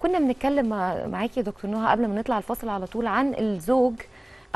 وكنا بنتكلم مع- معاكي يا دكتور نهى قبل ما نطلع الفاصل على طول عن الزوج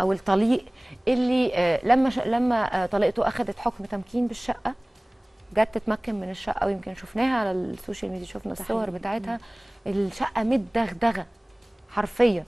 أو الطليق اللي آه، لما. لما آه، طليقته أخذت حكم تمكين بالشقة جت تتمكن من الشقة ويمكن شفناها على السوشيال ميديا شفنا الصور. بتاعتها. الشقة متدغدغة حرفيا.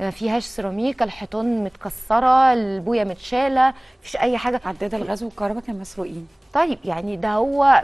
ما فيهاش سيراميك الحيطان متكسرة البوية متشالة مفيش أي حاجة. عداد الغاز والكهرباء كانوا مسروقين. طيب يعني ده هو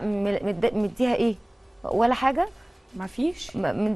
مديها إيه؟ ولا حاجة؟ ما فيش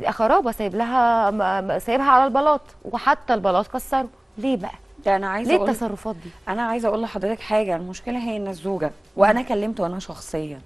خرابة سايب لها سايبها على البلاط وحتى البلاط كسره. ليه بقى؟ ده أنا عايزة ليه التصرفات دي؟ أنا عايزة أقول لحضرتك حاجة المشكلة هي إن الزوجة وأنا كلمته أنا شخصيا.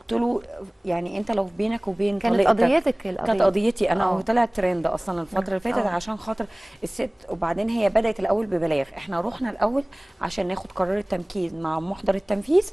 قلت له يعني أنت لو بينك وبين كانت قضيتك القضية. كانت قضيتي. أنا آه. هو طلع ترند أصلا الفترة اللي فاتت آه. عشان خاطر الست وبعدين هي بدأت الأول ببلاغ. إحنا رحنا الأول عشان ناخد قرار التمكين مع محضر التنفيذ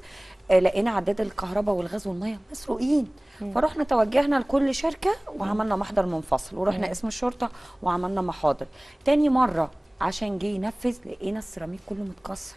آه، لقينا عداد الكهرباء والغاز والمية مسروقين. فرحنا توجهنا لكل شركة وعملنا محضر منفصل ورحنا اسم الشرطة وعملنا محاضر. تاني مرة عشان جه ينفذ لقينا السيراميك كله متكسر.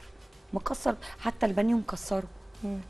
مكسر حتى البانيو مكسره.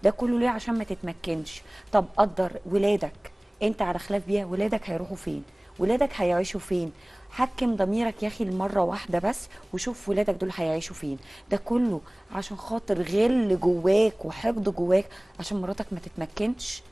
ده كله ليه عشان ما تتمكنش؟ طب قدر ولادك. انت على خلاف بيها. ولادك هيروحوا فين؟ ولادك هيعيشوا فين؟ حكم ضميرك يا أخي المره واحدة بس وشوف ولادك دول هيعيشوا فين. ده كله عشان خاطر غل جواك وحقد جواك عشان مراتك ما تتمكنش.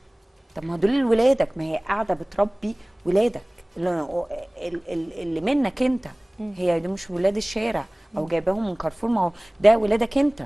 طب ما دول ولادك. ما هي قاعدة بتربي ولادك. اللي منك انت. هي دي مش ولاد الشارع أو جايباهم من كارفور ما هو ده ولادك أنت.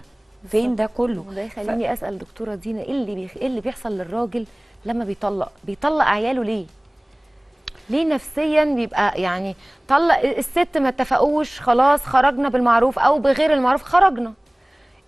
فين ده كله؟ وده يخليني أسأل دكتورة دينا إيه اللي بيخ... إيه اللي بيحصل للراجل لما بيطلق؟ بيطلق عياله ليه؟ ليه نفسيا بيبقى يعني طلق؟ الست ما اتفقوش خلاص خرجنا بالمعروف أو بغير المعروف خرجنا.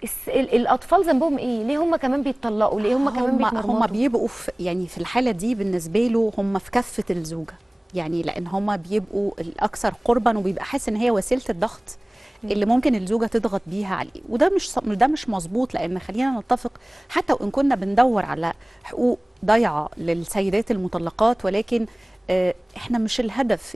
الس... ال... الأطفال ذنبهم إيه؟ ليه هم كمان بيتطلقوا؟ ليه هم كمان هم بيتمرمطوا؟ بيبقوا في يعني في الحالة دي بالنسبة له هم في كفه الزوجة. يعني لأن هم بيبقوا الأكثر قربا وبيبقى حاسس إن هي وسيلة الضغط اللي ممكن الزوجة تضغط بيها عليه. وده مش ده مش مظبوط لأن خلينا نتفق حتى وإن كنا بندور على حقوق ضايعة للسيدات المطلقات ولكن آه، إحنا مش الهدف.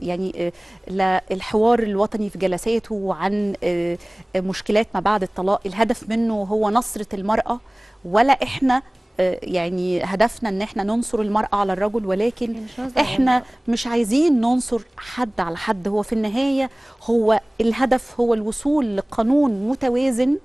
يعني آه، لا الحوار الوطني في جلساته عن آه، مشكلات ما بعد الطلاق الهدف منه هو نصرة المرأة ولا إحنا يعني هدفنا إن إحنا ننصر المرأة على الرجل ولكن إحنا. مش عايزين ننصر حد على حد. هو في النهاية هو الهدف هو الوصول لقانون متوازن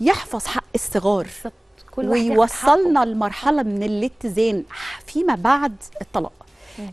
يحفظ حق الصغار. ويوصلنا لمرحلة من الاتزان فيما بعد الطلاق.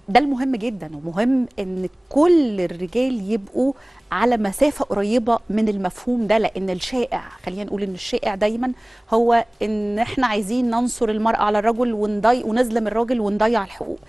ده المهم جدا. ومهم إن كل الرجال يبقوا على مسافة قريبة من المفهوم ده لأن الشائع خلينا نقول إن الشائع دايما هو إن إحنا عايزين ننصر المرأة على الرجل ونضي ونظلم الراجل ونضيع الحقوق.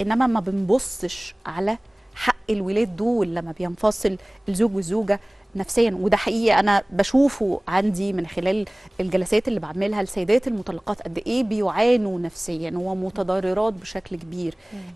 إنما ما بنبصش على حق الولاد دول لما بينفصل الزوج والزوجة نفسيا وده حقيقي أنا بشوفه عندي من خلال الجلسات اللي بعملها السيدات المطلقات قد إيه بيعانوا نفسيا ومتضررات بشكل كبير.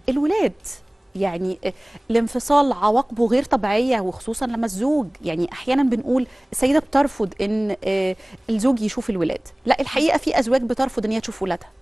الولاد يعني الانفصال عواقبه غير طبيعية وخصوصا لما الزوج يعني أحيانا بنقول السيدة بترفض إن آه، الزوج يشوف الولاد. لا الحقيقة في أزواج بترفض إن هي تشوف ولادها. مم.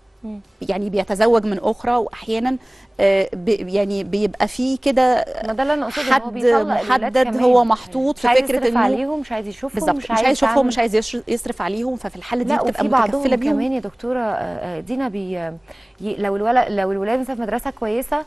يعني بيتزوج من أخرى وأحيانا آه، يعني بيبقى في كده ما ده اللي أنا أقصده إن هو حد محدد. هو محطوط مش في عايز فكرة يصرف إنه عليهم مش عايز يشوفهم بالظبط مش عايز يشوفهم مش عايز يصرف عليهم ففي الحالة دي بتبقى متكفلة بيهم كمان يا دكتورة آه، آه، دينا بي لو الولد لو الولاد مثلا في مدرسة كويسة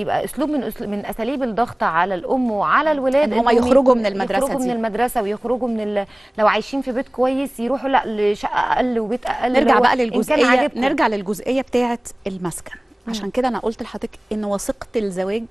يبقى أسلوب من أسلوب من أساليب الضغط على الأم وعلى الولاد إن هم يخرجوا من المدرسة يخرجوا من. المدرسة ويخرجوا من ال... لو عايشين في بيت كويس يروحوا لأ لشقة أقل وبيت أقل نرجع بقى للجزئيه. نرجع للجزئية بتاعه المسكن عشان كده أنا قلت لحضرتك إن وثيقة الزواج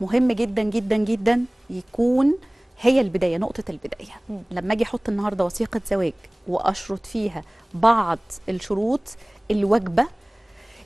مهم جدا جدا جدا يكون هي البداية نقطة البداية مم. لما أجي أحط النهارده وثيقة زواج وأشرط فيها بعض الشروط الواجبة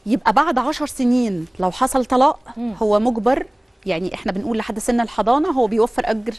يبقى بعد عشر سنين لو حصل طلاق. هو مجبر يعني إحنا بنقول لحد سن الحضانة هو بيوفر أجر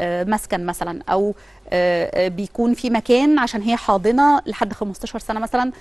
آه، مسكن مثلا أو آه، آه، بيكون في مكان عشان هي حاضنة لحد 15 سنة مثلا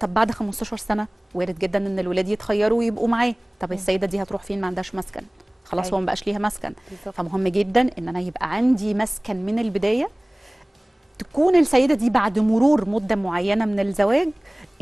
طب بعد 15 سنة وارد جدا إن الولاد يتخيروا ويبقوا معاه طب السيدة دي هتروح فين ما عندهاش مسكن خلاص أيوة. هو ما بقاش ليها مسكن. فمهم جدا إن أنا يبقى عندي مسكن من البداية تكون السيدة دي بعد مرور مدة معينة من الزواج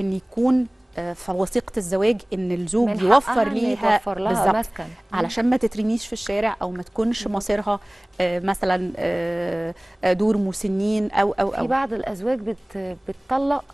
إن يكون آه، في وثيقه الزواج إن الزوج يوفر ليها بالظبط. مسكن علشان ما تترميش في الشارع أو ما تكونش مصيرها آه، مثلا آه، دور مسنين أو أو في أو. بعض الأزواج بت... بتطلق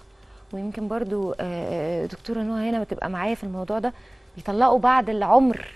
ويمكن برضو دكتوره نوى هنا بتبقى معايا في الموضوع ده بيطلقوا بعد العمر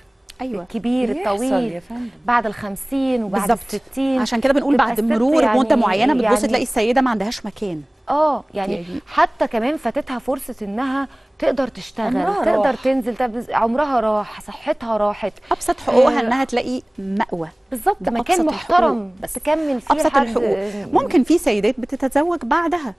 أيوة. الكبير الطويل بعد الخمسين وبعد بالظبط. الستين. عشان كده بنقول بعد مرور يعني- مده معينة بتبص يعني- تلاقي السيدة ما عندهاش مكان. آه يعني يعني- حتى كمان فاتتها فرصة إنها تقدر تشتغل تقدر راح. تنزل عمرها راح صحتها راحت أبسط حقوقها آه. إنها تلاقي مأوى بالظبط مكان محترم. بس تكمل فيه أبسط الحقوق ممكن في سيدات بتتزوج بعدها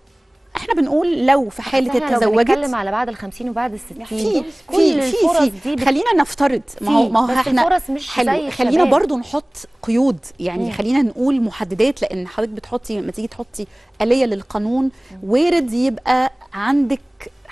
إحنا بنقول لو في حالة اتزوجت. بنتكلم على بعد الخمسين وبعد الستين. في كل في الفرص في. في بت- خلينا نفترض. ما هو في، ما هو إحنا الفرص مش حلو. زي خلينا. برضو نحط قيود. يعني مم. خلينا نقول محددات لأن حضرتك بتحطي لما تيجي تحطي آلية للقانون وارد يبقى عندك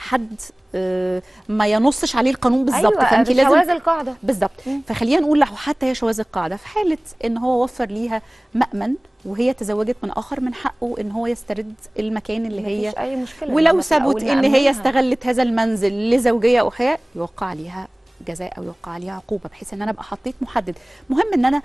حد آه، ما ينصش عليه القانون بالظبط أيوه فانت لازم شواذ القاعده بالظبط. فخلينا نقول لو حتى هي شواذ القاعدة. في حاله إن هو وفر ليها مأمن وهي تزوجت من آخر من حقه إن هو يسترد المكان اللي هي أي مشكلة. ولو ثبت إن هي. استغلت هذا المنزل لزوجية أخرى يوقع عليها جزاء أو يوقع عليها عقوبة بحيث إن أنا أبقى حطيت محدد. مهم إن أنا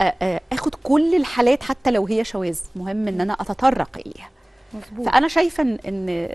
آه، آه، آخد كل الحالات حتى لو هي شواذ. مهم إن أنا أتطرق إليها. مظبوط. فأنا شايفة ان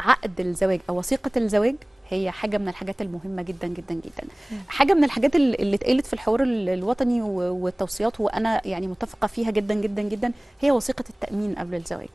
عقد الزواج أو وثيقة الزواج هي حاجة من الحاجات المهمة جدا جدا جدا. حاجة من الحاجات اللي اتقالت في الحوار ال- الوطني والتوصيات وأنا يعني متفقة فيها جدا جدا جدا هي وثيقة التأمين قبل الزواج.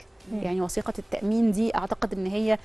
يعني وثيقة التأمين دي أعتقد إن هي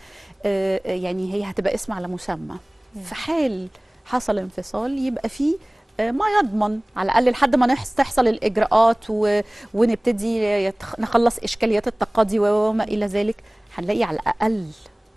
آه، يعني هي هتبقى اسم على مسمى. في حال حصل انفصال يبقى فيه ما يضمن. على الأقل لحد ما تحصل الإجراءات و... ونبتدي يتخ... نخلص إشكاليات التقاضي وما إلى ذلك هنلاقي على الأقل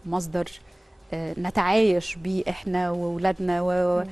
مصدر آه، نتعايش بيه إحنا واولادنا و...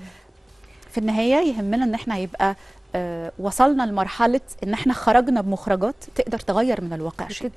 في النهاية يهمنا إن إحنا يبقى آه، وصلنا لمرحلة إن إحنا خرجنا بمخرجات تقدر تغير من الواقع شيء.